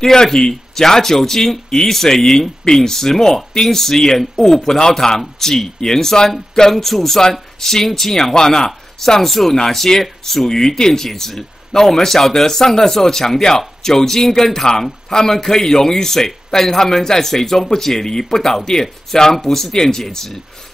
第二题：甲酒精、乙水银、丙石墨、丁食盐、戊葡萄糖、己盐酸、庚醋酸、锌氢氧化钠，上述哪些属于电解质？那我们晓得上课时候强调，酒精跟糖它们可以溶于水，但是它们在水中不解离、不导电，虽然不是电解质。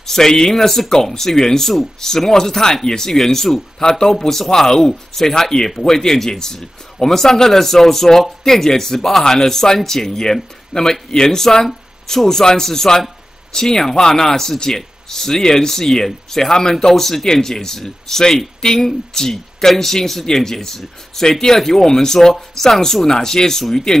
水银呢是汞，是元素；石墨是碳，也是元素，它都不是化合物，所以它也不会电解质。我们上课的时候说，电解质包含了酸、碱、盐。那么盐酸、醋酸是酸，氢氧化钠是碱，食盐是盐，所以它们都是电解质。所以丁、己、跟锌是电解质。所以第二题问我们说，上述哪些属于电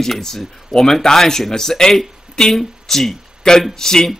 解质？我们答案选的是 A：丁、己、跟锌。